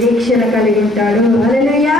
నిరీక్షణ కలిగి ఉంటాడు. హల్లెలూయా!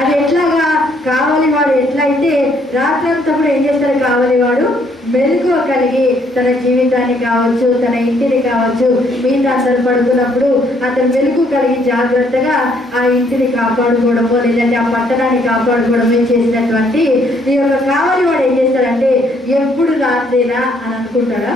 అది ఎట్లాగా? కావాలి వాడు ఎట్లయితే రాత్రంతా కూడా ఏం చేస్తాడు కావాలి వాడు మెలకువ కలిగి తన జీవితాన్ని కావచ్చు తన ఇంటిని కావచ్చు మిగతా అసలు పడుతున్నప్పుడు అతను మెలకు కలిగి జాగ్రత్తగా ఆ ఇంటిని కాపాడుకోవడమో లేదంటే ఆ పట్టణాన్ని కాపాడుకోవడమే చేసినటువంటి ఈ యొక్క కావాలి వాడు ఏం చేస్తాడంటే ఎప్పుడు రాత్రేనా అని అనుకుంటాడా?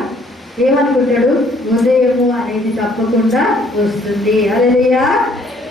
ఏమనుకుంటాడు? ఉదయము అనేది తప్పకుండా వస్తుంది. అలలియా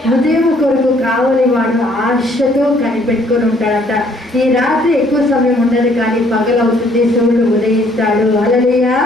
హృదయం కొరకు కావలి వాడు ఆశతో కనిపెట్టుకొని ఉంటాడట. ఈ రాత్రి ఎక్కువ సమయం ఉండదు కానీ పగలవుతుంది సూర్యుడు ఉదయిస్తాడు. అలలియా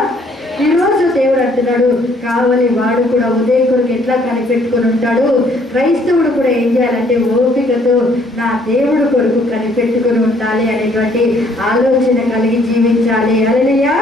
ఈరోజు దేవుడు అంటున్నాడు కావలి వాడు కూడా ఉదయం కొరకు ఎట్లా కనిపెట్టుకొని ఉంటాడు? క్రైస్తవుడు కూడా ఏం చేయాలంటే ఓపికతో నా దేవుడు కొరకు కనిపెట్టుకొని ఉండాలి అనేటువంటి ఆలోచన కలిగి జీవించాలి. అలలియా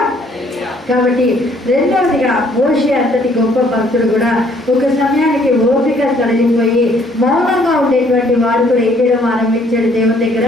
కాబట్టి రెండవదిగా మోషే అంతటి గొప్ప భక్తుడు కూడా ఒక సమయానికి ఓపిక తొలగిపోయి మౌనంగా ఉండేటువంటి వాడు కూడా ఏం చేయడం ఆరంభించాడు? దేవుని దగ్గర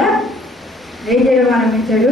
ఏం చేయడం ఆరంభించాడు?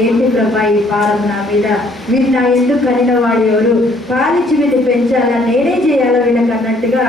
ఏంటి ప్రభా ఈ భారం నా మీద? వీళ్ళు నా ఎందుకు కనిన వాడు ఎవరు? పాలిచ్చి వీళ్ళు పెంచాలా? నేనే చేయాలా వీళ్ళకన్నా అన్నట్టుగా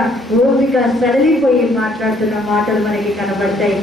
ఓపిక సడలిపోయి మాట్లాడుతున్న మాటలు మనకి కనబడతాయి.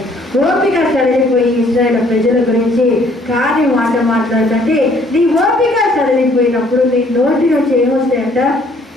ఓపిక సడలిపోయి ఇస్రాయల్ ప్రజల గురించి కాని మాట మాట్లాడుతుంటే నీ ఓపిక సడలిపోయినప్పుడు నీ నోటి నుంచి ఏమొస్తాయంట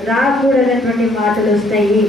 రాకూడనటువంటి మాటలు వస్తాయి.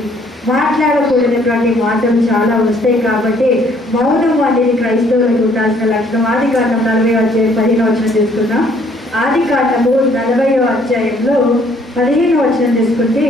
మాట్లాడకూడనటువంటి మాటలు చాలా వస్తాయి కాబట్టి మౌనం అనేది క్రైస్తవులకు ఉండాల్సిన లక్షణం. ఆది కారణం నలభై వచ్చే పదిహేను వచ్చిన తీసుకున్నాం ఆది కాండము నలభైవ అధ్యాయంలో పదిహేను వచనం తీసుకుంటే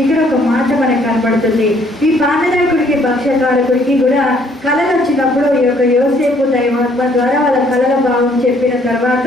ఇక్కడ ఒక మాట మనకు కనబడుతుంది. ఈ పానదాయకుడికి భక్ష్యకారకుడికి కూడా కళలు వచ్చినప్పుడు ఈ యొక్క యోసేపు దైవాత్మ ద్వారా వాళ్ళ కళల భావం చెప్పిన తర్వాత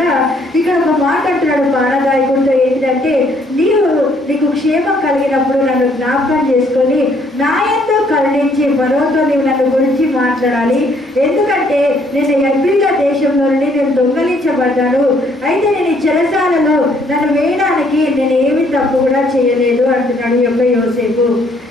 ఇక్కడ ఒక మాట అంటున్నాడు పానదాయకుడితో ఏంటంటే నీవు నీకు క్షేమం కలిగినప్పుడు నన్ను జ్ఞాపకం చేసుకొని నా ఎంతో కరుణించి మరోతో నీవు నన్ను గురించి మాట్లాడాలి. ఎందుకంటే నేను ఎబ్రిగా దేశంలో నుండి నేను దొంగలించబడ్డాను. అయితే నేను చెరసాలలో నన్ను వేయడానికి నేను ఏమి తప్పు కూడా చేయలేదు అంటున్నాడు యొక్క యోసేపు.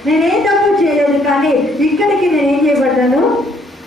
నేనేం తప్పు చేయలేదు కానీ ఇక్కడికి నేనేం చేయబడ్డాను?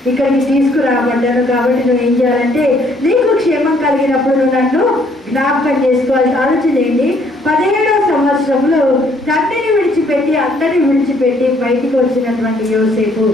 ఇక్కడికి తీసుకురాబడ్డాను కాబట్టి నువ్వు ఏం చేయాలంటే నీకు క్షేమం కలిగినప్పుడు నువ్వు నన్ను జ్ఞాపకం చేసుకోవాలి ఆలోచన ఏంటి? పదిహేడవ సంవత్సరంలో తండ్రిని విడిచిపెట్టి అందరిని విడిచిపెట్టి బయటికి వచ్చినటువంటి యోసేపు.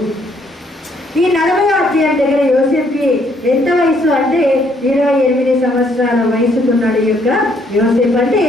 ఈ నలభై అధ్యాయం దగ్గర యోసెఫ్కి ఎంత వయసు అంటే ఇరవై ఎనిమిది సంవత్సరాల వయసుకున్నాడు ఈ యొక్క యోసెఫ్ అంటే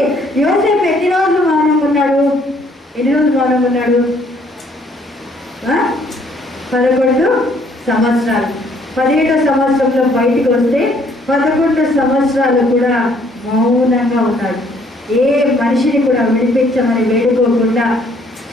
యోసెఫ్ ఎన్ని రోజులు మౌనంగా ఉన్నాడు? ఎన్ని రోజులు మౌనంగా ఉన్నాడు? పదకొండు సంవత్సరాలు. పదిహేడో సంవత్సరంలో బయటకు వస్తే పదకొండు సంవత్సరాలు కూడా మౌనంగా ఉన్నాడు. ఏ మనిషిని కూడా విడిపించమని వేడుకోకుండా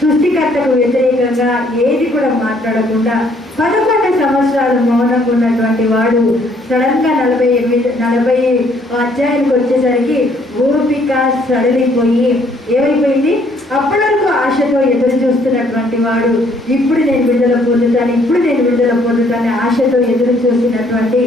సృష్టికర్తకు వ్యతిరేకంగా ఏది కూడా మాట్లాడకుండా పదకొండు సంవత్సరాలు మౌనంగా ఉన్నటువంటి వాడు సడన్గా నలభై ఎనిమిది నలభై అధ్యాయానికి వచ్చేసరికి ఓపిక సడలిపోయి ఏమైపోయింది? అప్పటి వరకు ఆశతో ఎదురు చూస్తున్నటువంటి వాడు ఇప్పుడు నేను విడుదల పొందుతాను ఇప్పుడు నేను విడుదల పొందుతాను ఆశతో ఎదురు చూసినటువంటి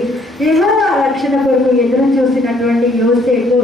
ఏవో రక్షణ కొరకు ఎదురు చూసినటువంటి యోసేపు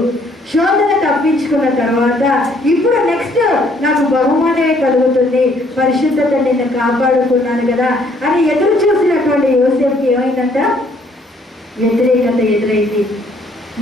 శోధన తప్పించుకున్న తర్వాత ఇప్పుడు నెక్స్ట్ నాకు బహుమానమే కలుగుతుంది. పరిశుద్ధత నిన్ను కాపాడుకున్నాను కదా అని ఎదురు చూసినటువంటి యోసేపుకి ఏమైందంట? వ్యతిరేకత ఎదురైంది.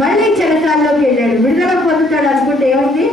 మళ్ళీ చెరసాల్లోకి వెళ్ళాడు. విడుదల పొందుతాడు అనుకుంటే ఏమైంది?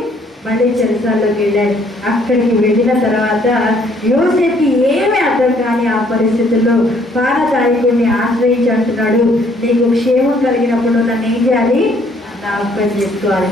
మళ్ళీ చెరసాల్లోకి వెళ్ళాడు. అక్కడికి వెళ్ళిన తర్వాత యోసేపుకి ఏమీ అర్థం కాని ఆ పరిస్థితుల్లో పానదాయకుడిని ఆశ్రయించి అంటున్నాడు. నీకు క్షేమం కలిగినప్పుడు నన్ను ఏం చేయాలి? జ్ఞాపకం చేసుకోవాలి.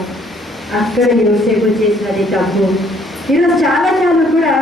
అక్కడ యోసేపు చేసినది తప్పు. ఈరోజు చాలా చాలా కూడా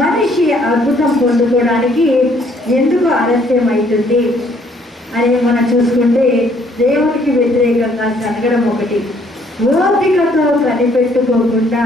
మనిషి అద్భుతం పొందుకోవడానికి ఎందుకు ఆలస్యం అవుతుంది అని మనం చూసుకుంటే దేవుడికి వ్యతిరేకంగా సనగడం ఒకటి. ఓపికతో కనిపెట్టుకోకుండా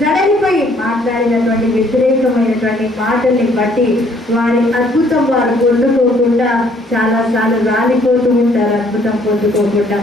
సడలిపోయి మాట్లాడినటువంటి వ్యతిరేకమైనటువంటి మాటల్ని బట్టి వారి అద్భుతం వారు పొందుకోకుండా చాలాసార్లు రాలిపోతూ ఉంటారు అద్భుతం పొందుకోకుండా.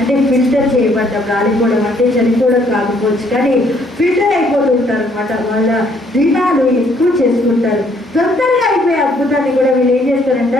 అంటే ఫిల్టర్ చేయబడ్డం రాలిపోవడం అంటే చనిపోవడం కాకపోవచ్చు కానీ ఫిల్టర్ అయిపోతూ ఉంటారు అనమాట వాళ్ళ దినాలు ఎక్కువ చేసుకుంటారు. తొందరగా అయిపోయే అద్భుతాన్ని కూడా వీళ్ళు ఏం చేస్తారంట?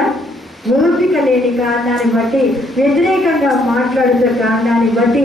ఓపిక లేని కారణాన్ని బట్టి వ్యతిరేకంగా మాట్లాడుతున్న కారణాన్ని బట్టి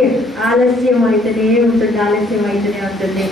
ఆలస్యం అయితేనే ఉంటుంది ఆలస్యం అయితేనే ఉంటుంది.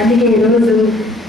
అందుకే ఈరోజు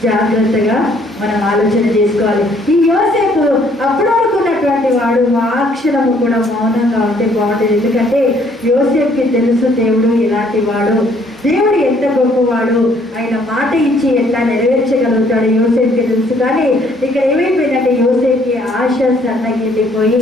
జాగ్రత్తగా మనం ఆలోచన చేసుకోవాలి. ఈ యోసేపు అప్పటి వరకు ఉన్నటువంటి వాడు మా క్షణము కూడా మౌనంగా ఉంటే బాగుంటుంది. ఎందుకంటే యోసేపుకి తెలుసు దేవుడు ఎలాంటి వాడు. దేవుడు ఎంత గొప్పవాడు. ఆయన మాట ఇచ్చి ఎట్లా నెరవేర్చగలుగుతాడు యోసేపుకి తెలుసు. కానీ ఇక్కడ ఏమైపోయిందంటే యోసేపుకి ఆశ సన్నగిల్లిపోయి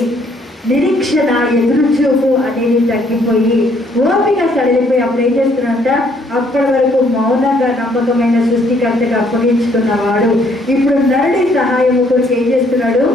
నిరీక్షణ ఎదురుచూపు అనేది తగ్గిపోయి ఓపిక సడలిపోయి అప్పుడు ఏం చేస్తున్నాడంట? అప్పటి వరకు మౌనంగా నమ్మకమైన సృష్టికర్తగా అప్పగించుకున్నవాడు ఇప్పుడు నరుడి సహాయం కొరకు ఏం చేస్తున్నాడు?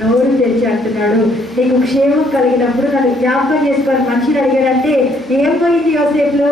నోరు తెరిచి అంటున్నాడు. నీకు క్షేమం కలిగినప్పుడు నన్ను జ్ఞాపకం చేసుకొని మనిషిని అడిగాడంటే ఏం పోయింది యోసేపులో?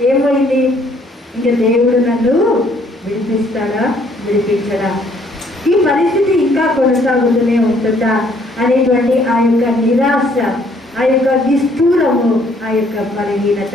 ఏం పోయింది? ఇంకా దేవుడు నన్ను విడిపిస్తాడా? విడిపించడా? ఈ పరిస్థితి ఇంకా కొనసాగుతూనే ఉంటుందా అనేటువంటి ఆ యొక్క నిరాశ ఆ యొక్క నిష్ఠూరము ఆ యొక్క బలహీనత.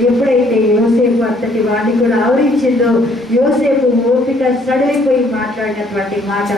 ఎప్పుడైతే యోసేపు అంతటి వాడిని కూడా ఆవరించిందో యోసేపు ఓపిక సడలిపోయి మాట్లాడినటువంటి మాట.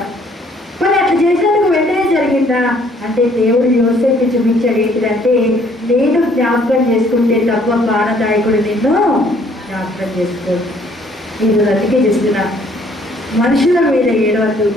మరి అట్లా చేసినందుకు వెంటనే జరిగిందా? అంటే దేవుడు యోసేపు చూపించాడు ఏంటిదంటే నేను జ్ఞాపకం చేసుకుంటే తప్ప ప్రాణదాయకుడు నిన్ను జ్ఞాపకం చేసుకో నేను అందుకే చేస్తున్నా మనుషుల మీద ఏడవద్దు.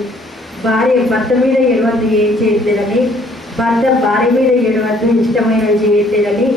భార్య భర్త మీద ఏడవద్దు ఏం చేయలేదని భర్త భార్య మీద ఏడవద్దు ఇష్టమైనవి చేయట్లేదని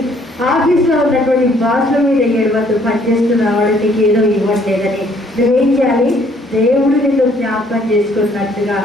ఆఫీస్లో ఉన్నటువంటి బాసుల మీద ఏడవద్దు పనిచేస్తున్న వాళ్ళకి ఏదో ఇవ్వట్లేదని. నువ్వేం చేయాలి? దేవుడు నిన్ను జ్ఞాపకం చేసుకున్నట్టుగా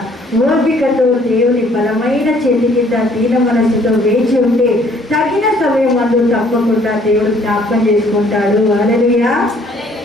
ఓపికతో దేవుని బలమైన చేతి కింద దీన మనస్సుతో వేచి ఉంటే తగిన సమయం అందు తప్పకుండా దేవుడు జ్ఞాపకం చేసుకుంటాడు. అలలుయా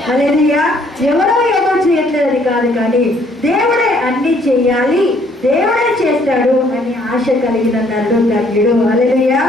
అలెలుయా ఎవరో ఏదో చేయట్లేదని కాదు కానీ దేవుడే అన్ని చెయ్యాలి దేవుడే చేస్తాడు అని ఆశ కలిగిన నన్ను ధన్యుడు అలెలుయా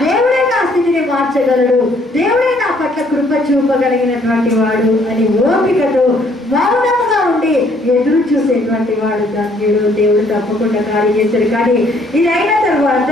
దేవుడే నా స్థితిని మార్చగలడు దేవుడే నా పట్ల కృప చూపగలిగినటువంటి వాడు అని ఓపికతో మౌనం ఉండి ఎదురు చూసేటువంటి వాడు ధన్యుడు దేవుడు తప్పకుండా కార్యం చేశాడు కానీ ఇది అయిన తర్వాత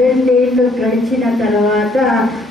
రెండేళ్ళు గడిచిన తర్వాత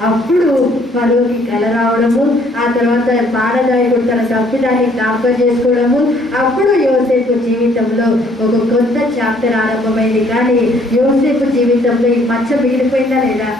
అప్పుడు పరువుకి కల రావడము ఆ తర్వాత పారదాయకుడు తన తప్పిదాన్ని జ్ఞాపకం చేసుకోవడము అప్పుడు యోసేపు జీవితంలో ఒక కొత్త చాప్టర్ ఆరంభమైంది. కానీ యోసేపు జీవితంలో ఈ మచ్చ మిగిలిపోయిందా లేదా?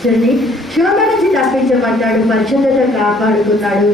చూడండి. క్షోభ నుంచి తప్పించబడ్డాడు పరిశుద్ధత కాపాడుకున్నాడు.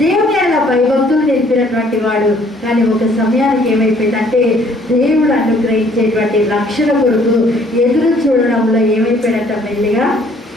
దేవుని ఆయన భయభక్తులు తెలిపినటువంటి వాడు. కానీ ఒక సమయానికి ఏమైపోయిందంటే దేవుడు అనుగ్రహించేటువంటి రక్షణ కొరకు ఎదురు చూడడంలో ఏమైపోయాడంట మెల్లిగా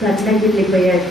సన్నగిల్లిపోయాడు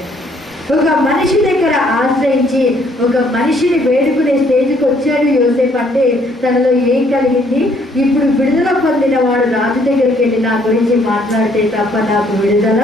ఒక మనిషి దగ్గర ఆశ్రయించి ఒక మనిషిని వేడుకునే స్టేజ్కి వచ్చాడు యోసేపు అంటే తనలో ఏం కలిగింది? ఇప్పుడు విడుదల పొందిన వాడు రాజు దగ్గరికి వెళ్ళి నా గురించి మాట్లాడితే తప్ప నాకు విడుదల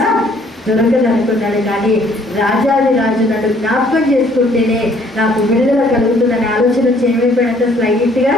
దొరకదు అనుకున్నాడు కానీ రాజాది రాజు నన్ను జ్ఞాపకం చేసుకుంటేనే నాకు విడుదల కలుగుతుందనే ఆలోచన వచ్చి ఏమైపోయాడంటే స్లైట్గా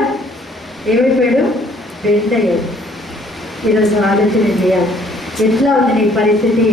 ఏమైపోయాడు? బెండ్ ఈరోజు ఆలోచన చేయాలి. ఎట్లా ఉంది నీ పరిస్థితి?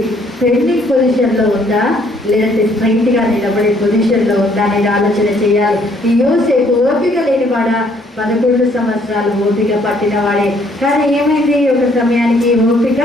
పెండింగ్ పొజిషన్లో ఉందా? లేదంటే స్ట్రైట్గా నిలబడే పొజిషన్లో ఉందా అనేది ఆలోచన చేయాలి. ఈ యోసేపు ఓపిక లేనివాడా? పదకొండు సంవత్సరాలు ఓపిక పట్టినవాడే. కానీ ఏమైంది? ఒక సమయానికి ఓపిక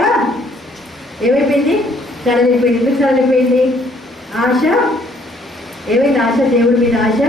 ఏమైపోయింది? సడలిపోయింది ఎందుకు సడలిపోయింది ఆశ? ఏమైంది ఆశ? దేవుడి మీద ఆశ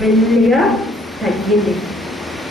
మెల్లిగా తగ్గింది.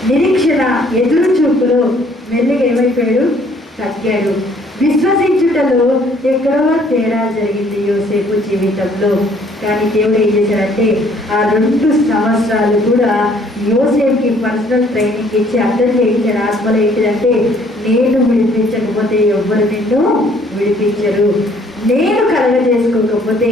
నిరీక్షణ ఎదురు చూపులో మెల్లిగా ఏమైపోయాడు? తగ్గాడు. విశ్వసించుటలో ఎక్కడో తేడా జరిగింది యోసేపు జీవితంలో. కానీ దేవుడు ఏం చేశాడంటే ఆ రెండు సంవత్సరాలు కూడా యోసేపుకి పర్సనల్ ట్రైనింగ్ ఇచ్చి అర్థం చేయించాడు. ఆత్మలో ఏంటిదంటే నేను విడిపించకపోతే ఎవ్వరు నిన్ను విడిపించరు. నేను కలగ చేసుకోకపోతే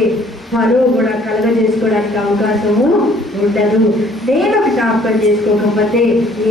మరో కూడా కలగ చేసుకోవడానికి అవకాశము ఉండదు. నేను జ్ఞాపకం చేసుకోకపోతే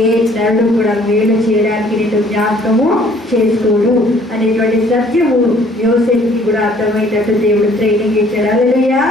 ఏ నరుడు కూడా మేలు చేయడానికి నేను జ్ఞాపకము చేసుకోడు అనేటువంటి సత్యము యోసేపుకి కూడా అర్థమయ్యేటట్టు దేవుడు ట్రైనింగ్ ఇచ్చాడు. అలలుయా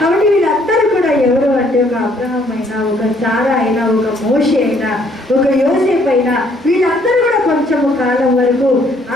కాబట్టి వీళ్ళందరూ కూడా ఎవరు అంటే ఒక అబ్రహం అయినా ఒక సారా అయినా ఒక మోషి అయినా ఒక యోసేపు అయినా వీళ్ళందరూ కూడా కొంచెము కాలం వరకు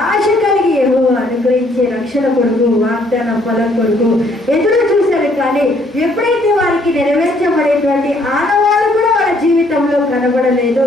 ఆశ కలిగి ఏవో అనుగ్రహించే రక్షణ కొడుకు వాగ్దాన ఫలం కొడుకు ఎదురు చూశారు. కానీ ఎప్పుడైతే వారికి నెరవేర్చబడేటువంటి ఆనవాళ్ళు కూడా వాళ్ళ జీవితంలో కనబడలేదు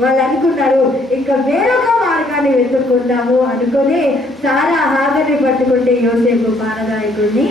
వాళ్ళు అనుకున్నారు ఇంకా వేరొక మార్గాన్ని వెతుక్కుందాము అనుకొని సారా హాగర్ని పట్టుకుంటే యోసేపు పారదాయకుడిని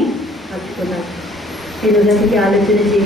పట్టుకున్నారు ఈరోజుకి ఆలోచన చేయి.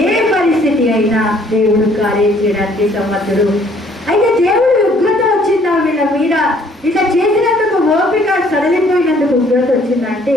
ఏ పరిస్థితి అయినా దేవుడు కార్యం చేయడానికి సమర్థుడు అయితే దేవుడు ఉగ్రత వచ్చిందా వీళ్ళ మీద? ఇట్లా చేసినందుకు ఓపిక సడలిపోయినందుకు ఉగ్రత వచ్చిందంటే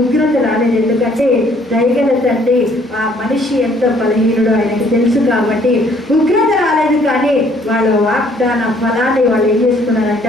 ఉగ్రత రాలేదు. ఎందుకంటే దయగల తండ్రి ఆ మనిషి ఎంత బలహీనుడో ఆయనకి తెలుసు కాబట్టి ఉగ్రత రాలేదు కానీ వాళ్ళ వాగ్దాన ఫలాన్ని వాళ్ళు ఏం చేసుకున్నారంట?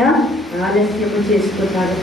ఆలస్యము చేసుకున్నారు.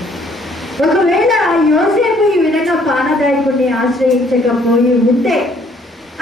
ఒకవేళ యోసేపు ఈ విధంగా పానదాయకుడిని ఆశ్రయించకపోయి ఉంటే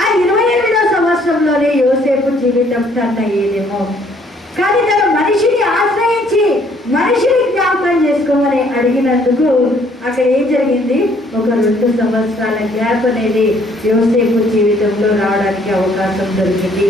ఆ ఇరవై ఎనిమిదో సంవత్సరంలోనే యోసేపు జీవితం తన ఏదేమో. కానీ తన మనిషిని ఆశ్రయించి మనిషిని జ్ఞాపకం చేసుకోమని అడిగినందుకు అక్కడ ఏం జరిగింది? ఒక రెండు సంవత్సరాల గ్యాప్ అనేది యోసేపు జీవితంలో రావడానికి అవకాశం దొరికింది.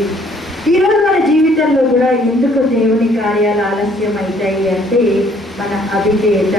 ఈరోజు మన జీవితంలో కూడా ఎందుకు దేవుని కార్యాలు ఆలస్యం అవుతాయి అంటే మన అవిధేయత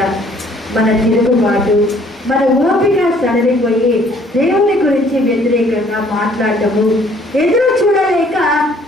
మన తిరుగుబాటు మన ఓపిక సడలిపోయి దేవుని గురించి వ్యతిరేకంగా మాట్లాడటము. ఎదురు చూడలేక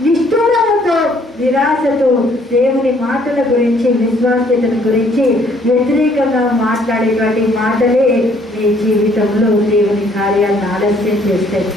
నిష్ఠూరముతో నిరాశతో దేవుని మాటల గురించి విశ్వాస్యతను గురించి వ్యతిరేకంగా మాట్లాడేటువంటి మాటలే మీ జీవితంలో దేవుని కార్యాలను ఆలస్యం చేస్తాయి.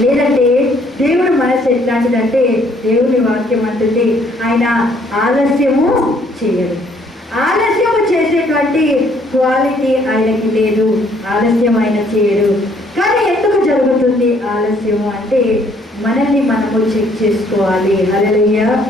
లేదంటే దేవుడు మనసు ఎట్లాంటిదంటే దేవుని వాక్యం అంటుంది ఆయన ఆలస్యము చేయడు. ఆలస్యము చేసేటువంటి క్వాలిటీ ఆయనకి లేదు ఆలస్యం ఆయన చేయడు కానీ ఎందుకు జరుగుతుంది ఆలస్యము అంటే మనల్ని మనము చెక్ చేసుకోవాలి. హల్లెలూయా.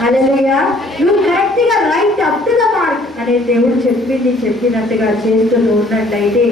హల్లెలూయా. నువ్వు కరెక్ట్గా right up to the mark అనే దేవుడు చెప్పింది చెప్పినట్టుగా చేస్తూ ఉన్నట్లయితే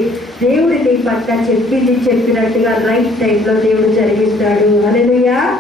దేవుడు నీ పట్ల చెప్పింది చెప్పినట్టుగా రైట్ టైంలో దేవుడు జరిగిస్తాడు. హల్లెలూయా.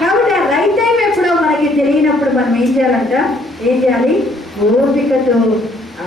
కాబట్టి ఆ రైట్ టైం ఎప్పుడో మనకి తెలియనప్పుడు మనం ఏం చేయాలంట? ఏం చేయాలి? ఓపికతో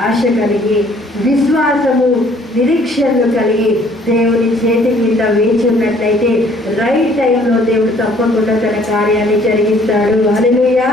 ఆశ కలిగి విశ్వాసము నిరీక్షణలు కలిగి దేవుని చేతి కింద వేచి ఉన్నట్లయితే రైట్ టైంలో దేవుడు తప్పకుండా తన కార్యాన్ని జరిగిస్తాడు. హల్లెలూయా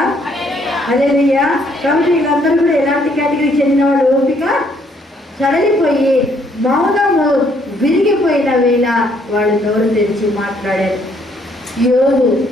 హల్లెలూయా కాబట్టి వీళ్ళందరూ కూడా ఎలాంటి కేటగిరీ చెందిన వాళ్ళు? ఓపిక? సడలిపోయి మౌనము విరిగిపోయిన వేళ వాడు నోరు తెరిచి మాట్లాడారు. యోగు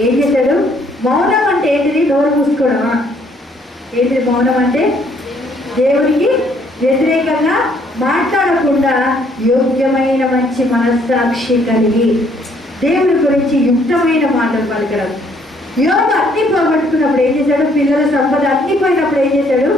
ఏం చేశాడు? మౌనం అంటే ఏంటిది? నోరు మూసుకోవడమా? ఏంటి మౌనం అంటే దేవునికి వ్యతిరేకంగా మాట్లాడకుండా యోగ్యమైన మంచి మనస్సాక్షి కలిగి దేవుని గురించి యుక్తమైన మాటలు పలకడం. యోగ అన్ని పోగొట్టుకున్నప్పుడు ఏం చేశాడు? పిల్లల సంపద అన్ని పోయినప్పుడు ఏం చేశాడు?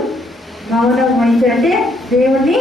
మౌనం వహించాడంటే దేవుణ్ణి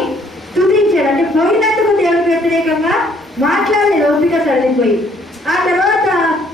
స్థుతించాడు అంటే పోయినందుకు దేవునికి వ్యతిరేకంగా మాట్లాడలేదు ఓపిక సడలిపోయి ఆ తర్వాత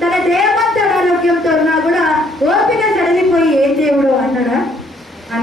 తన దేవంత అనారోగ్యంతో ఉన్నా కూడా ఓపిక సడలిపోయి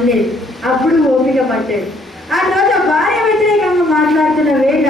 అనలేదు అప్పుడు ఓపిక పట్టాడు ఆ తర్వాత భార్య వ్యతిరేకంగా మాట్లాడుతున్న వేళ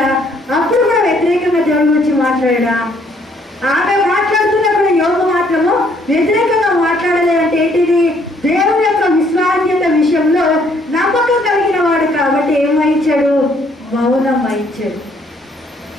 అప్పుడు కూడా వ్యతిరేకంగా దేవుడి గురించి మాట్లాడా? ఆమె మాట్లాడుతున్నప్పుడు యోగ మాత్రము వ్యతిరేకంగా మాట్లాడలేదంటే ఏంటిది? దేవుని యొక్క విశ్వాస్యత విషయంలో నమ్మకం కలిగిన వాడు కాబట్టి ఏం వహించాడు? మౌనం వహించాడు.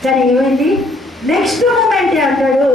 కానీ ఏమైంది? నెక్స్ట్ మూమెంట్ అంటాడు?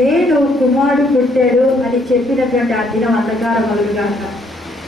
నేను కుమారుడు పుట్టాడు అని చెప్పినటువంటి ఆ దినం అంధకారం మొదలుగాక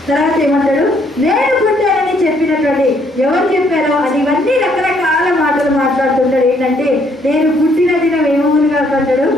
తర్వాత ఏమంటాడు? నేను పుట్టానని చెప్పినటువంటి ఎవరు చెప్పారో? అది ఇవన్నీ రకరకాల మాటలు మాట్లాడుతుంటాడు. ఏంటంటే నేను పుట్టిన దినం ఏమవును కాక అంటాడు.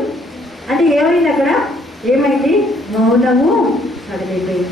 అంటే ఏమైంది అక్కడ? ఏమైంది? మౌనము. సడలిపోయింది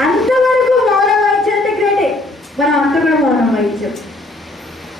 అంతవరకు మౌనం వహించంటే గ్రేటే. మనం అంత కూడా మౌనం వహించాం.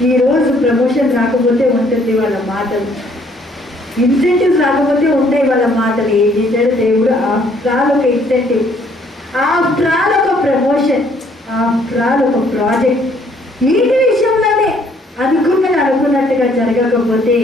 ఈ రోజు ప్రమోషన్ రాకపోతే ఉంటుంది వాళ్ళ మాటలు. ఇన్సెంటివ్స్ రాకపోతే ఉంటాయి వాళ్ళ మాటలు. ఏం చేశాడు? దేవుడు ఆఫ్టర్ ఒక ఇన్సెంటివ్ ఆ ఆల్ ఒక ప్రమోషన్ ఆ ఆల్ ఒక ప్రాజెక్ట్. వీటి విషయంలోనే అనుకున్నది అనుకున్నట్టుగా జరగకపోతే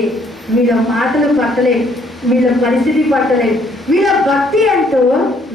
వీళ్ళ మాటలు పట్టలేదు వీళ్ళ పరిస్థితి పట్టలేదు వీళ్ళ భక్తి ఎంతో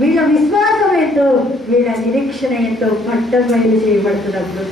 వీళ్ళ విశ్వాసం ఎంతో వీళ్ళ నిరీక్షణ ఎంతో పట్టబయలు చేయబడుతున్నప్పుడు.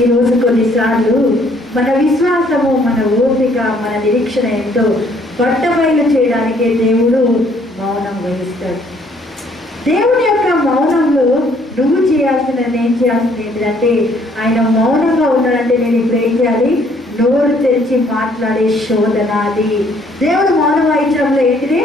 ఈ రోజు కొన్నిసార్లు మన విశ్వాసము మన ఓపిక మన నిరీక్షణ ఎంతో పట్టబయలు చేయడానికే దేవుడు మౌనం వహిస్తాడు. దేవుని యొక్క మౌనంలో నువ్వు చేయాల్సిన నేను చేయాల్సింది ఏంటంటే ఆయన మౌనంగా ఉన్నాడంటే నేను ఇప్పుడు ఏం చేయాలి? నోరు తెరిచి మాట్లాడే శోధన అది. దేవుడు మౌనం వహించడంలో ఏంటిది?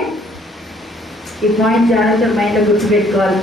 ఈ పాయింట్ జాగ్రత్త మైండ్లో గుర్తుపెట్టుకోవాలి.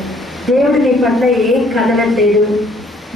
దేవుడు నీ పట్ల ఏం కదలట్లేదు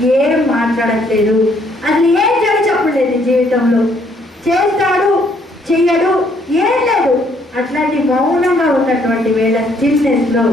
ఏం మాట్లాడట్లేదు అసలు ఏం చేయ చెప్పలేదు నీ జీవితంలో. చేస్తాడు చెయ్యడు ఏం లేదు. అట్లాంటి మౌనంగా ఉన్నటువంటి వేళ స్టిల్నెస్లో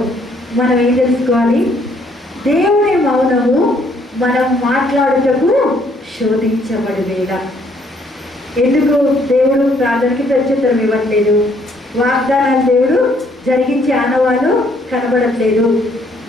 మనం ఏం తెలుసుకోవాలి? దేవుని మౌనము మనం మాట్లాడుటకు శోధించబడి వేళ ఎందుకు? దేవుడు ప్రార్థనకి ప్రత్యుత్తరం ఇవ్వట్లేదు. వాగ్దానాలు దేవుడు జరిగించే ఆనవాలు కనబడట్లేదు.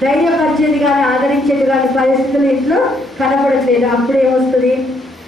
ధైర్యపరిచేది కానీ ఆదరించేది కానీ పరిస్థితులు ఇంట్లో కనబడట్లేదు. అప్పుడు ఏమొస్తుంది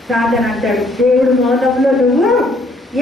ప్రార్థన అంటాడు. దేవుడు మౌనంలో నువ్వు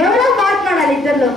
ఎవరో మాట్లాడాలి ఇద్దరిలో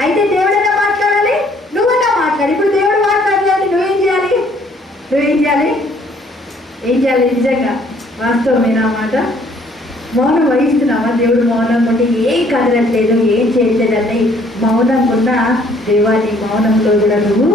అయితే దేవుడైనా మాట్లాడాలి నువ్వన్నా మాట్లాడాలి మాట్లాడు ఇప్పుడు దేవుడు మాట్లాడలేదు నువ్వేం చేయాలి నువ్వేం చేయాలి ఏం చేయాలి నిజంగా వాస్తవమేనా మాట. మౌనం వహిస్తున్నావా దేవుడు? మౌనం ఉంటే ఏం కదలట్లేదు ఏం చేయట్లేదు అని మౌనం ఉన్న దేవాని మౌనంలో కూడా నువ్వు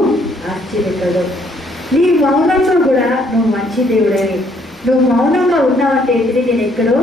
ఆశ్చర్యపడు నీ మౌనంలో కూడా నువ్వు మంచి దేవుడని నువ్వు మౌనంగా ఉన్నావంటే ఏంటిది? నేను ఎక్కడో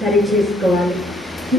సరి చేసుకోవాలి.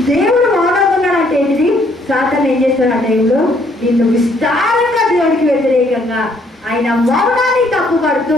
దేవుడు మౌనంగా ఉన్నాడంటే ఏంటిది? సాతాను ఏం చేస్తాడు ఆ టైంలో నిన్ను విస్తారంగా దేవుడికి వ్యతిరేకంగా ఆయన మౌనాన్ని తప్పుపడుతూ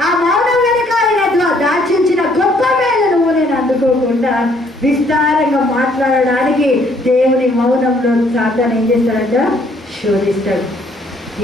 ఆ మౌనం వెనక ఆయన దాచించిన గొప్ప మేలను నేను అందుకోకుండా విస్తారంగా మాట్లాడడానికి దేవుని మౌనంలో సాతాను ఏం చేస్తాడంట? శోధిస్తాడు.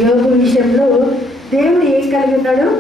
యోగు విషయంలో దేవుడు ఏం కలిగి ఉన్నాడు?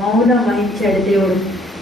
మౌనం వహించాడు దేవుడు.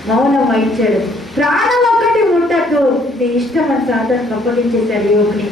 మౌనం వహించాడు. ప్రాణం ఒక్కటి ఉండదు నీ ఇష్టం అని సాధారణ అప్పగించేశాడు యోగుని.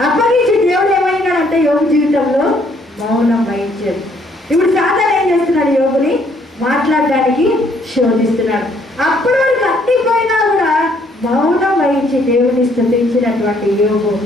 అప్పగించి దేవుడు ఏమైనాడంటే యోగు జీవితంలో మౌనం వహించాడు. ఇప్పుడు సాధారణ ఏం చేస్తున్నాడు యోగుని? మాట్లాడడానికి శోధిస్తున్నాడు అప్పటి వరకు అట్టిపోయినా కూడా మౌనం వహించి దేవుని స్థుతించినటువంటి యోగు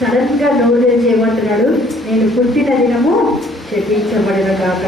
సడన్గా నోరు చేయమంటున్నాడు. నేను పుట్టిన దినము చెప్పించబడిన కాక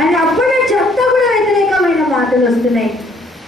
ఆయన అప్పుడే చెప్తా కూడా వ్యతిరేకమైన మాటలు వస్తున్నాయి.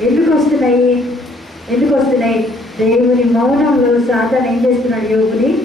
ఎందుకు వస్తున్నాయి? ఎందుకు వస్తున్నాయి? దేవుని మౌనంలో సాధన ఏం చేస్తున్నాడు? యోగుని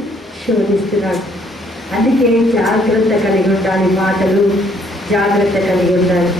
శోధిస్తున్నాడు. అందుకే జాగ్రత్త కలిగి ఉండాలి మాటలు. జాగ్రత్త కలిగి ఉండాలి.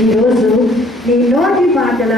ఈరోజు నీ నోటి మాటల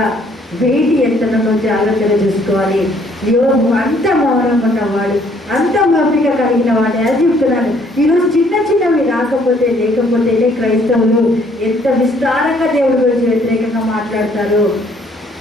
వేటి మంచి ఆలోచన చూసుకోవాలి. యోగు అంత మౌనం ఉన్నవాడు అంత ఓపిక కలిగిన వాడు అని చెప్తున్నాను. ఈరోజు చిన్న చిన్నవి రాకపోతే లేకపోతేనే క్రైస్తవులు ఎంత విస్తారంగా దేవుడి గురించి వ్యతిరేకంగా మాట్లాడతారు.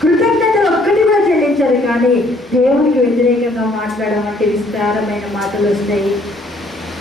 కృతజ్ఞత ఒక్కటి కూడా చెల్లించరు కానీ దేవునికి వ్యతిరేకంగా మాట్లాడడం అంటే విస్తారమైన మాటలు వస్తాయి.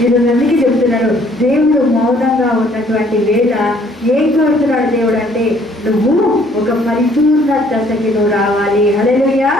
ఈరోజు అందుకే చెప్తున్నాడు దేవుడు మౌనంగా ఉన్నటువంటి వేళ ఏం కోరుతున్నాడు దేవుడు అంటే నువ్వు ఒక పరిపూర్ణ దశకి నువ్వు రావాలి. హల్లెలూయా.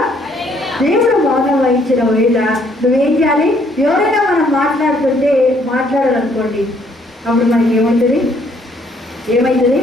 దేవుడు మౌనం వహించిన వేళ నువ్వేం చేయాలి? ఎవరైనా మనం మాట్లాడుతుంటే మాట్లాడాలనుకోండి. అప్పుడు మనకి ఏమవుతుంది ఏమవుతుంది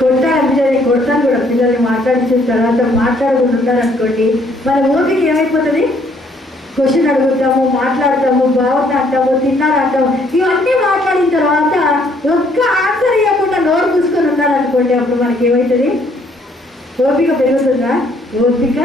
కొట్టాలనిపించదు కొడతాను కూడా పిల్లల్ని మాట్లాడించిన తర్వాత మాట్లాడకుండా ఉన్నారనుకోండి మన ఓపిక ఏమైపోతుంది? క్వశ్చన్ అడుగుతాము మాట్లాడతాము భావన అంటాము తిన్నారు అంటాము ఇవన్నీ మాట్లాడిన తర్వాత ఒక్క ఆన్సర్ ఇవ్వకుండా నోరు పూసుకొని ఉన్నారనుకోండి అప్పుడు మనకి ఏమవుతుంది? ఓపిక పెరుగుతుందా? ఓపిక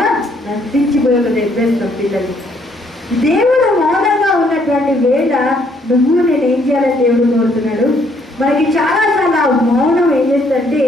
నశించిపోయి ఒక పిల్లలు దేవుడు మౌనంగా ఉన్నటువంటి వేళ నువ్వు నేను ఏం చేయాలని దేవుడు కోరుతున్నాడు? మనకి చాలాసార్లు ఆ మౌనం ఏం చేస్తుంటే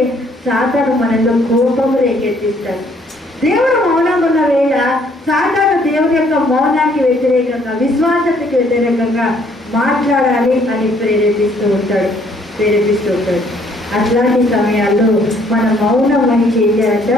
సాతాను మనలో కోపం రేకెత్తిస్తాడు దేవుడు మౌనంగా ఉన్న వేళ సాధారణ దేవుని యొక్క మౌనానికి వ్యతిరేకంగా విశ్వాసతకి వ్యతిరేకంగా మాట్లాడాలి అని ప్రేరేపిస్తూ ఉంటాడు ప్రేరేపిస్తూ ఉంటాడు. అట్లాంటి సమయాల్లో మన మౌనం వహించి చేయాలంట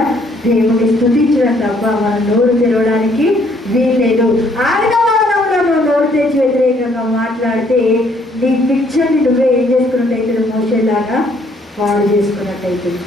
దేవుని స్థుతించడం తప్ప మనం నోరు తెరవడానికి వీల్లేదు. ఆయన మౌనంలో నువ్వు నోరు తెచ్చి వ్యతిరేకంగా మాట్లాడితే నీ పిక్చర్ని నువ్వే ఏం చేసుకున్నట్టయితే మోసేలాగా పాడు చేసుకున్నట్టయితుంది.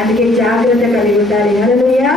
అందుకే జాగ్రత్త కలిగి ఉండాలి. హలలుయా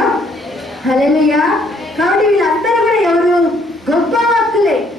హలలుయా కాబట్టి వీళ్ళందరూ కూడా ఎవరు? గొప్ప భక్తులే.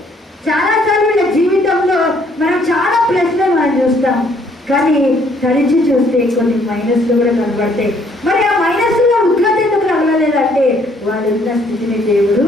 చాలాసార్లు వీళ్ళ జీవితంలో మనం చాలా ప్లస్లే మనం చూస్తాం. కానీ తడిచి చూస్తే కొన్ని మైనస్లు కూడా కనబడతాయి. మరి ఆ మైనస్లో ఉగ్రత ఎందుకు రగలలేదంటే వాళ్ళు ఉన్న స్థితిని దేవుడు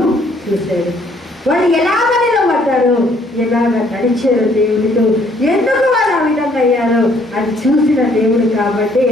చూశాడు. వాళ్ళు ఎలాగ నిలబడ్డారు ఎలాగ నడిచారు దేవుడితో ఎందుకు వాళ్ళు ఆ విధంగా అయ్యారు? అది చూసిన దేవుడు కాబట్టి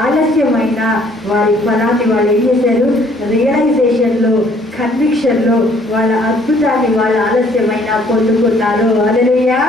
ఆలస్యమైన వారి ఫలాన్ని వాళ్ళు ఏం చేశారు? రియలైజేషన్లో కన్విక్షన్లో వాళ్ళ అద్భుతాన్ని వాళ్ళ ఆలస్యమైన పొందుకున్నారు అలలుయా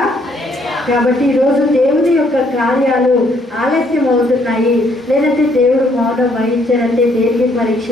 కాబట్టి ఈరోజు దేవుని యొక్క కార్యాలు ఆలస్యం అవుతున్నాయి లేదంటే దేవుడు మౌనం వహించారంటే దేనికి పరీక్ష?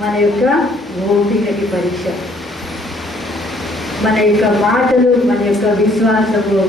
మన యొక్క ఓపికకి పరీక్ష. మన యొక్క మాటలు మన యొక్క విశ్వాసము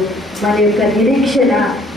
మన యొక్క నిరీక్షణ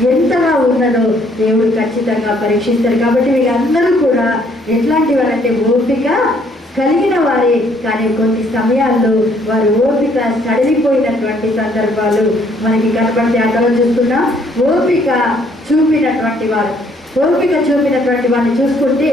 ఎంతగా ఉన్నదో దేవుడు ఖచ్చితంగా పరీక్షిస్తారు. కాబట్టి వీళ్ళందరూ కూడా ఎట్లాంటి వారంటే ఓపిక కలిగిన వారే. కానీ కొన్ని సమయాల్లో వారు ఓపిక సడిలిపోయినటువంటి సందర్భాలు మనకి కనపడితే అక్కడ చూస్తున్నా. ఓపిక చూపినటువంటి వారు. ఓపిక చూపినటువంటి వారిని చూసుకుంటే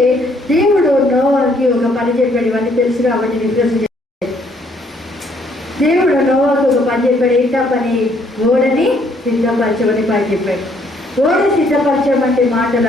దేవుడు నోవాకి ఒక పని చెప్పాడు ఇవన్నీ తెలుసు కాబట్టి రిఫరెన్స్ దేవుడు నోవాకు ఒక పని చెప్పాడు ఏంటా పని? ఓడని సిద్ధపరచమని పని చెప్పాడు. ఓడ సిద్ధపరచమంటే మాటల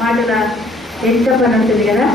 మాటల ఎంత పని ఉంటుంది కదా?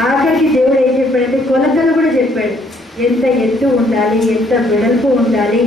ఆఖరికి దేవుడు ఏం చెప్పాడంటే కొలతలు కూడా చెప్పాడు. ఎంత ఎత్తు ఉండాలి ఎంత వెడల్పు ఉండాలి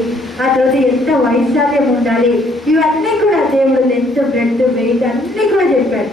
ఆ తర్వాత ఎంత వైశాల్యం ఉండాలి ఇవన్నీ కూడా దేవుడు ఎంత బ్రెడ్ బెయింట్ అన్నీ కూడా చెప్పాడు.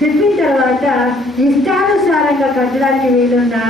చెప్పిన తర్వాత ఇష్టానుసారంగా కట్టడానికి వీలున్నా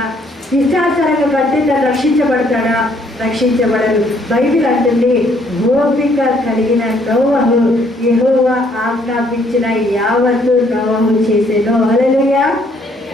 ఇష్టానుసారంగా కట్టిన రక్షించబడతాడా? రక్షించబడరు బైబిల్ అంటుంది ఓపిక కలిగిన నోవహు యెహోవా ఆజ్ఞాపించిన యావత్తు నోవహు చేసేనో. హల్లెలూయా.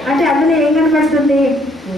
అంటే అందులో ఏం కనబడుతుంది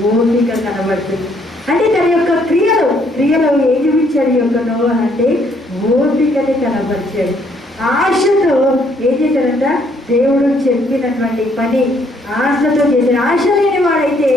ఓపిక కనబడుతుంది. అంటే తన యొక్క క్రియలు క్రియలు ఏం చూపించాడు ఈ యొక్క నోవ అంటే ఓపికని కనబరిచాడు. ఆశతో ఏం చేశాడంట? దేవుడు చెప్పినటువంటి పని ఆశతో చేశాడు. ఆశ లేని వాడైతే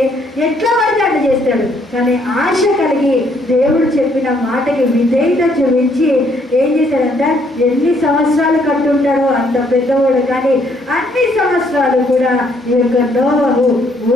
ఎట్లా పడితే అట్లా చేస్తాడు? కానీ ఆశ కలిగి దేవుడు చెప్పిన మాటకి విధేయత చూపించి ఏం చేశాడంట? ఎన్ని సంవత్సరాలు కట్టుంటాడో అంత పెద్దవాడు కానీ అన్ని సంవత్సరాలు కూడా ఈ యొక్క నోవహు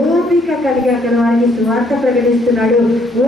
ఓపిక కలిగి అక్కడ వారికి స్వార్థ ప్రకటిస్తున్నాడు.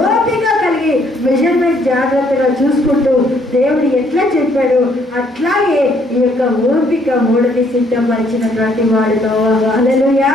ఓపిక కలిగి మెజర్మెంట్ జాగ్రత్తగా చూసుకుంటూ దేవుడు ఎట్లా చెప్పాడు అట్లాగే ఈ యొక్క ఓపిక మూడని సిద్ధపరిచినటువంటి వాడు నోవహు. హల్లెలూయా.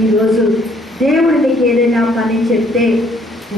ఈరోజు దేవుడు నీకు ఏదైనా పని చెప్తే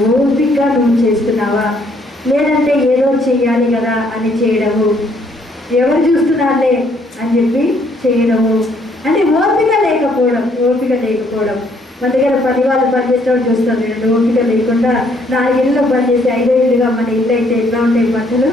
ఓపిక నువ్వు చేస్తున్నావా? లేదంటే ఏదో చేయాలి కదా అని చేయడము? ఎవరు చూస్తున్నారులే అని చెప్పి చేయడము? అంటే ఓపిక లేకపోవడం ఓపిక లేకపోవడం. మన దగ్గర పది వాళ్ళు పనిచేసేవాడు చూస్తాం నేను ఓపిక లేకుండా నాలుగేళ్ళు పనిచేసి ఐదో మన ఇల్లు అయితే ఎట్లా ఉంటాయి బట్టలు?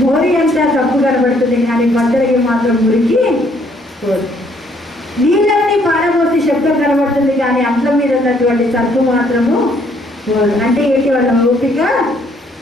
మోరి అంతా తప్పు కనబడుతుంది కానీ బట్టలకి మాత్రం మురికి పోదు. నీళ్ళన్నీ పారబోసి శబ్దం కనబడుతుంది కానీ అట్ల మీద ఉన్నటువంటి సర్పు మాత్రము అంటే ఏంటి వాళ్ళ ఓపిక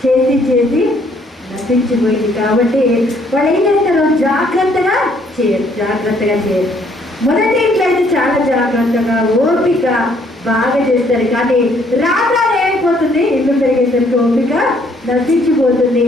చేసి చేసి నశించిపోయింది కాబట్టి వాళ్ళు ఏం చేస్తారు? జాగ్రత్తగా చేయరు జాగ్రత్తగా చేయరు మొదటి ఇంట్లో అయితే చాలా జాగ్రత్తగా ఓపిక బాగా చేస్తారు. కానీ రాత్రి ఏమైపోతుంది? ఇల్లు పెరిగేసరికి ఓపిక నశించిపోతుంది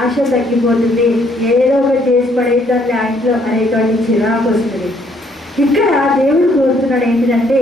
ఆశ తగ్గిపోతుంది. ఏదో ఒకటి చేసి పడేదాన్ని ఆ ఇంట్లో అనేటువంటి చిరాకు వస్తుంది. ఇక్కడ దేవుడు కోరుతున్నాడు ఏంటంటే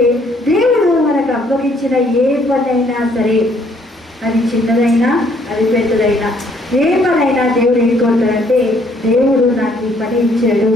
దేవుడు మనకు అప్పగించిన ఏ పనైనా సరే అది చిన్నదైనా అది పెద్దదైనా ఏ పనైనా దేవుడు ఏం కోరుతాడంటే దేవుడు నాకు ఈ పని ఇచ్చాడు.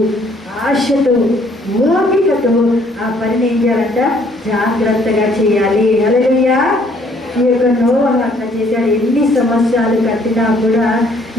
ఆశతో ఓపికతో ఆ పనిని ఏం చేయాలంట? జాగ్రత్తగా చేయాలి. హల్లెలూయా. ఈ యొక్క నోవహ అట్లా చేశాడు ఎన్ని సంవత్సరాలు కట్టినా కూడా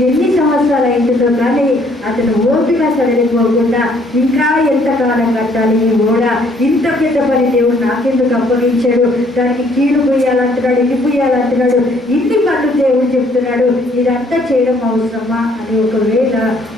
ఎన్ని సంవత్సరాలు అయిందో కానీ అతను ఓపిక సడలిపోకుండా ఇంకా ఎంతకాలం కట్టాలి ఈ ఓడ? ఇంత పెద్ద పని దేవుడు నాకెందుకు అప్పగించాడు? దానికి కీడు పోయాలంటున్నాడు ఇది పోయాలంటున్నాడు ఇన్ని పనులు దేవుడు చెప్తున్నాడు. ఇదంతా చేయడం అవసరమా అని ఒకవేళ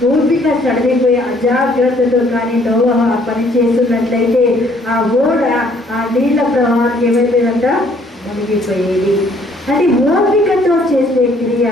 ఓపిక సడలిపోయి అజాగ్రత్తతో కానీ నోవహ పని చేస్తున్నట్లయితే ఆ ఓడ ఆ నీళ్ళ ప్రవాహానికి ఏమైపోయిందంట మునిగిపోయేది అది ఓపికతో చేసే క్రియ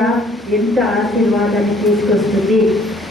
ఎంత ఆశీర్వాదాన్ని తీసుకొస్తుంది?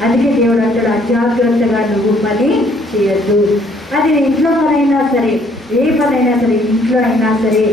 అందుకే దేవుడు అంటాడు అజాగ్రత్తగా నువ్వు పని చేయొద్దు. అది ఇంట్లో పనైనా సరే ఏ పనైనా సరే ఇంట్లో అయినా సరే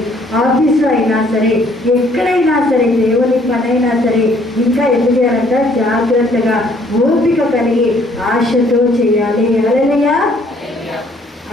ఆఫీస్లో అయినా సరే ఎక్కడైనా సరే దేవుని పనైనా సరే ఇంకా ఎందుకు చేయాలంట? జాగ్రత్తగా ఓపిక కలిగి ఆశతో చేయాలి. అలలయ్యా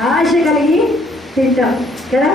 ఆశ కలిగి తింటాం కదా?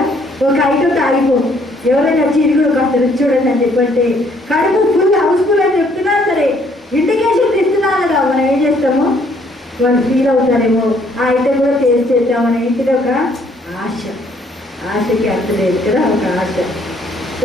ఒక ఐటమ్ ఆగిపో. ఎవరైనా వచ్చి ఇది కూడా కాస్త రుచి చూడండి అని చెప్పంటే కడుపు ఫుల్ హౌస్ఫుల్ అని చెప్తున్నా సరే ఇండికేషన్ ఇస్తున్నారు కదా మనం ఏం చేస్తాము? వాళ్ళు ఫీల్ అవుతారేమో. ఆ ఐటమ్ కూడా టేస్ట్ చేద్దామని. ఏంటిది ఒక ఆశ. ఆశకి అర్థం లేదు కదా ఒక ఆశ.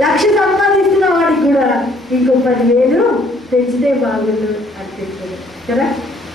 లక్ష సంపాదిస్తున్న వాడికి కూడా ఇంకో పదివేలు పెంచితే బాగుండు అనిపిస్తుంది కదా?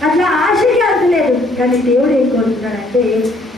అట్లా ఆశకి అర్థం లేదు. కానీ దేవుడు ఏం కోరుతున్నాడంటే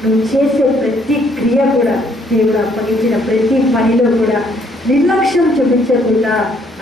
నువ్వు చేసే ప్రతి క్రియ కూడా దేవుడు అప్పగించిన ప్రతి పనిలో కూడా నిర్లక్ష్యం చూపించకుండా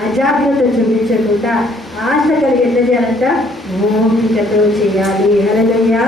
అజాగ్రత్త చూపించకుండా ఆశ కలిగి ఎంత చేయాలంట? ఓపికతో చేయాలి. హల్లెలూయా.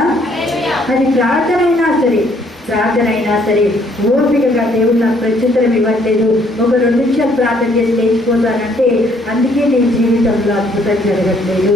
అది ప్రార్థన అయినా సరే ప్రార్థన అయినా సరే ఓపికగా దేవుడు నాకు ప్రత్యుత్తరం ఇవ్వట్లేదు. ఒక రెండు నిమిషాలు ప్రార్థన చేసి లేచిపోతానంటే అందుకే నీ జీవితంలో అద్భుతం జరగట్లేదు.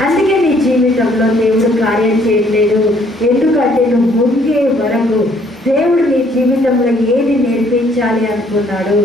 అందుకే నీ జీవితంలో దేవుడు కార్యం చేయట్లేదు. ఎందుకంటే నువ్వు ముంగే వరకు దేవుడు నీ జీవితంలో ఏది నేర్పించాలి అనుకున్నాడు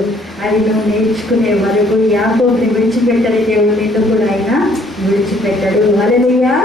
అది నువ్వు నేర్చుకునే వరకు యాకోబుని విడిచిపెట్టని దేవుడు నిన్ను కూడా ఆయన విడిచిపెట్టాడు. అలలుయ్యా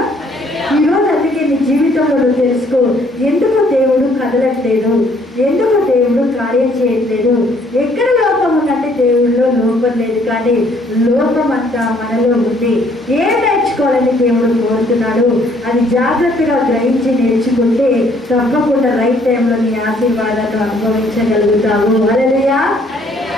నీ జీవితంలో నువ్వు తెలుసుకో. ఎందుకు దేవుడు కదలట్లేదు. ఎందుకు దేవుడు కార్యం చేయట్లేదు. ఎక్కడ లోపం ఉందంటే దేవుడిలో లోపం లేదు కానీ లోపం అంతా మనలో ఉంది. ఏం నేర్చుకోవాలని దేవుడు కోరుతున్నాడు? అది జాగ్రత్తగా గ్రహించి నేర్చుకుంటే తప్పకుండా రైట్ టైంలో నీ ఆశీర్వాదాన్ని అనుభవించగలుగుతావు. అలలుయా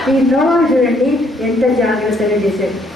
ఈ నోవా చూడండి ఎంత జాగ్రత్తగా చేశాడు.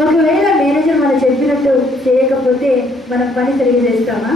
ఒకవేళ మేనేజర్ మనం చెప్పినట్టు చేయకపోతే మనం పని సరిగా చేస్తామా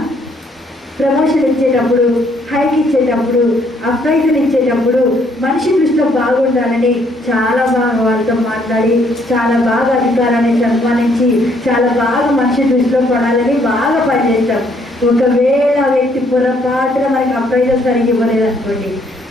ప్రమోషన్ ఇచ్చేటప్పుడు హైక్ ఇచ్చేటప్పుడు అప్రైజల్ ఇచ్చేటప్పుడు మనిషి దృష్టిలో బాగుండాలని చాలా బాగా వాళ్ళతో మాట్లాడి చాలా బాగా అధికారాన్ని సన్మానించి చాలా బాగా మనిషి దృష్టిలో పడాలని బాగా పనిచేస్తాం. ఒకవేళ వ్యక్తి పొరపాటున మనకి అప్రైజల్ సరిగ్గా ఇవ్వలేదు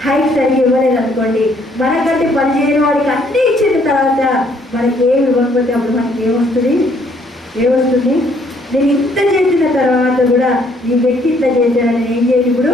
హై సరిగ్గా ఇవ్వలేదు అనుకోండి మనకంటే పనిచేయని వాడికి అన్నీ ఇచ్చిన తర్వాత మనకి ఏమి ఇవ్వకపోతే అప్పుడు మనకి ఏమొస్తుంది? ఏమొస్తుంది నేను ఇంత చేసిన తర్వాత కూడా ఈ వ్యక్తి ఇంత చేశాడని నేను ఏం చేయాలి ఇప్పుడు?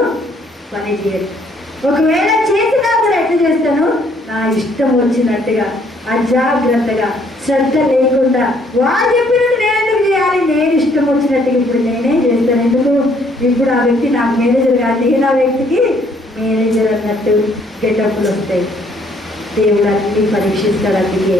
పని చేయాలి. ఒకవేళ చేసినా కూడా ఎట్లా చేస్తాను? నా ఇష్టం వచ్చినట్టుగా అజాగ్రత్తగా శ్రద్ధ లేకుండా వాళ్ళు చెప్పినట్టు నేను ఎందుకు చేయాలి? నేను ఇష్టం వచ్చినట్టుగా ఇప్పుడు నేనే చేస్తాను. ఎందుకు? ఇప్పుడు ఆ వ్యక్తి నాకు మేనేజర్ కాదు నేను ఆ వ్యక్తికి మేనేజర్ అన్నట్టు గెటప్లు వస్తాయి. దేవుడు అన్ని పరీక్షిస్తాడు అందుకే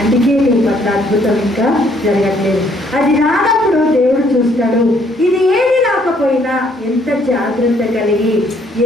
అందుకే నీకు అంత అద్భుతం ఇంకా జరగట్లేదు. అది రానప్పుడు దేవుడు చూస్తాడు ఇది ఏది రాకపోయినా ఎంత జాగ్రత్త కలిగి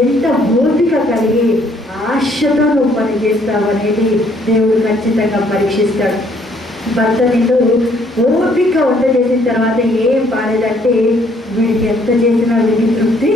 ఎంత ఓపిక కలిగి ఆశతో నువ్వు పనిచేస్తావు అనేది దేవుడు ఖచ్చితంగా పరీక్షిస్తాడు. భర్త నిన్ను ఓపిక వంట చేసిన తర్వాత ఏం బాలేదంటే వీడికి ఎంత చేసినా వీడికి తృప్తి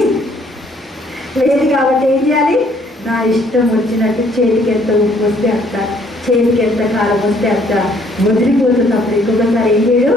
లేదు కాబట్టి ఏం చేయాలి? నా ఇష్టం వచ్చినట్టు చేతికి ఎంత ఉప్పు వస్తే అంత చేతికి ఎంత కాలం వస్తే అంత వదిలిపోతున్నప్పుడు ఇంకొకసారి ఏం చేయడు?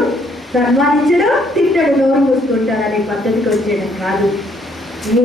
సన్మానించడు తిట్టడు నోరు మూసుకుంటాడు అనే పద్ధతికి వచ్చేయడం కాదు.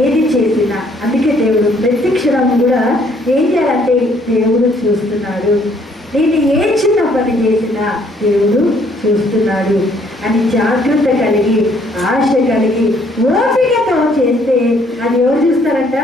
ఏది చేసినా అందుకే దేవుడు ప్రతి క్షణం కూడా ఏం చేయాలంటే దేవుడు చూస్తున్నాడు. నేను ఏ చిన్న పని చేసినా దేవుడు చూస్తున్నాడు. అది జాగ్రత్త కలిగి ఆశ కలిగి ఓపికతో చేస్తే అది ఎవరు చూస్తారంట?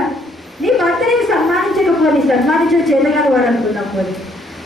నీ భర్తని సన్మానించకపోని సన్మానించడం చేతగాని వాడు అనుకుందాం పోనీ.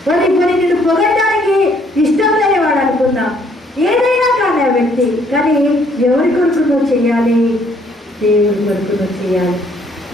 పోనీ పోనీ నిన్ను పొగడడానికి ఇష్టం లేని వాడు అనుకుందాం. ఏదైనా కానీ ఆ వ్యక్తి కానీ ఎవరి కొరకు నువ్వు చేయాలి దేవుడి కొరకు నువ్వు చేయాలి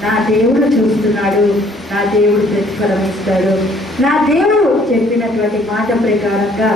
నా దేవుడు చూస్తున్నాడు నా దేవుడు ప్రతిఫలం ఇస్తాడు. నా దేవుడు చెప్పినటువంటి మాట ప్రకారంగా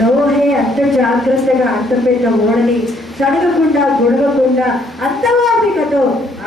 నోహే అంత జాగ్రత్తగా అంత పెద్ద ఓడని సడగకుండా గొడవకుండా అంతవాపికతో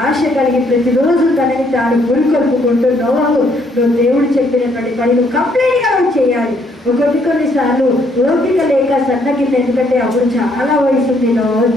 ఆశ కలిగి ప్రతిరోజు తనని తాను గురికొల్పుకుంటూ నోహు నువ్వు దేవుడు చెప్పినటువంటి పని నువ్వు కంప్లీట్గా చేయాలి. ఒకటి కొన్నిసార్లు ఓపిక లేక సన్నగిల్ల ఎందుకంటే అప్పుడు చాలా వయసు ఉంది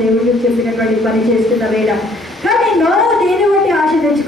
దేవుడు చెప్పినటువంటి పని చేస్తున్న వేళ. కానీ నోహు దేని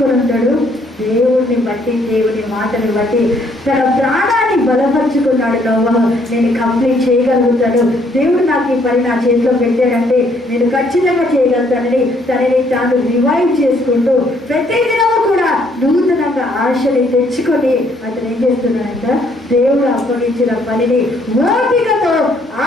తెచ్చుకొని ఉంటాడు. దేవుడిని బట్టి దేవుని మాటని బట్టి తన ప్రాణాన్ని బలపరుచుకున్నాడు నోవా. నేను కంప్లీట్ చేయగలుగుతాను. దేవుడు నాకు ఈ పని నా చేతిలో పెట్టాడంటే నేను ఖచ్చితంగా చేయగలుగుతానని తనని తాను రివైవ్ చేసుకుంటూ ప్రతి దినము కూడా నూతనంగా ఆశని తెచ్చుకొని అతను ఏం చేస్తున్నాడంట? దేవుడు అప్పగించిన పనిని ఓపికతో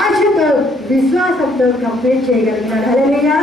ఆశతో విశ్వాసంతో కంప్లీట్ చేయగలిగినాడు అలలేగా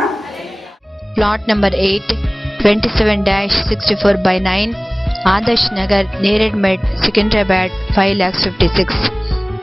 plot number eight twenty seven dash sixty four by nine Adarsh Nagar Neredmet Secunderabad five lakhs fifty six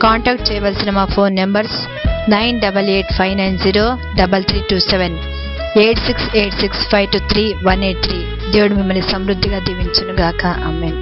contact చేయవలసిన మా phone numbers nine double eight five nine zero double three two seven eight six eight six five two three one eight three దేవుడు మిమ్మల్ని సమృద్ధిగా దీవించును గాక అమ్మాయి